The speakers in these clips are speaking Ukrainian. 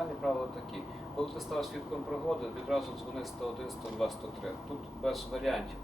Загальні правила такі. Коли ти став свідком пригоди, відразу дзвони 101, 102, 103. Тут без варіантів.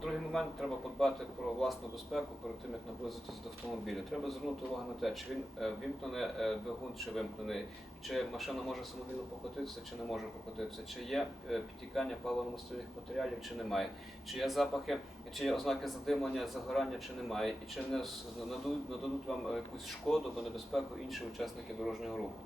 Другий момент треба подбати про власну безпеку перед тим, як наблизитися до автомобіля. Треба звернути увагу на те, чи він е, вімкнений е, двигун, чи вимкнений, чи машина може самовільно покотитися, чи не може покотитися, чи є е, підтікання паливно-мастильних матеріалів, чи немає, чи є запахи, чи є ознаки задимлення, загорання, чи немає, і чи не нададуть, вам якусь шкоду або небезпеку інші учасники дорожнього руху.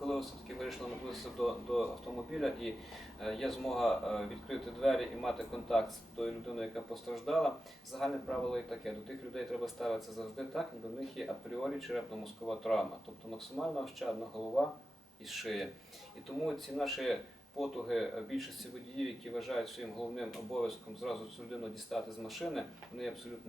Коли все-таки вирішили наблизитися до, до автомобіля і е, є змога е, відкрити двері і мати контакт з тою людиною, яка постраждала, загальне правило і таке. До тих людей треба ставитися завжди так, ніби в них є апріорі черепно-мозкова травма, тобто максимально ощадна голова і шия. І тому ці наші потуги більшості водіїв, які вважають своїм головним обов'язком зразу цю людину дістати з машини, вони абсолютно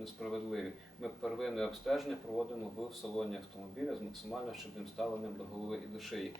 несправедливі. Ми первинне обстеження проводимо в салоні автомобіля з максимально щодним ставленням до голови і до шиї.